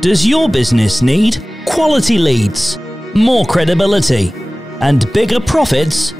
Does your business need quality leads, more credibility, and bigger profits?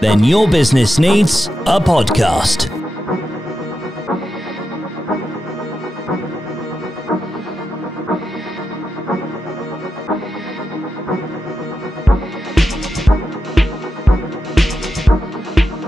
Then your business needs a podcast.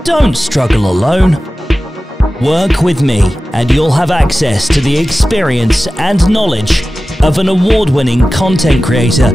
Don't struggle alone. Work with me, and you'll have access to the experience and knowledge of an award winning content creator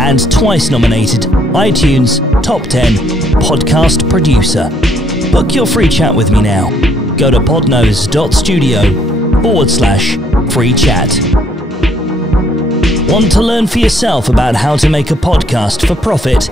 and twice nominated iTunes Top 10 podcast producer. Book your free chat with me now. Go to podknows.studio forward slash free chat. Want to learn for yourself about how to make a podcast for profit?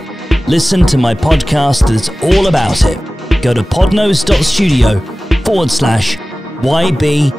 Listen to my podcast that's all about it. Go to podknows.studio forward slash YBNAP.